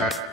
Thank